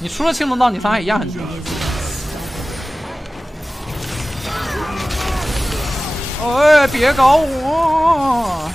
你除了青龙刀，你伤害一样很低。哎，别搞我！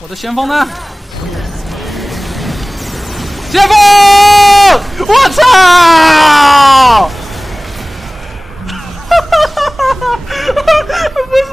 我的先锋呢？先锋！我操！不是，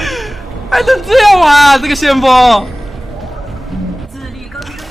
还能这样玩啊？这个先锋。